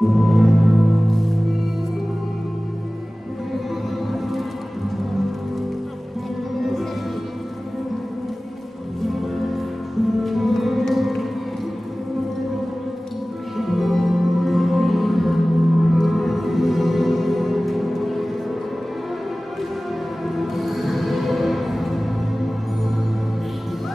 う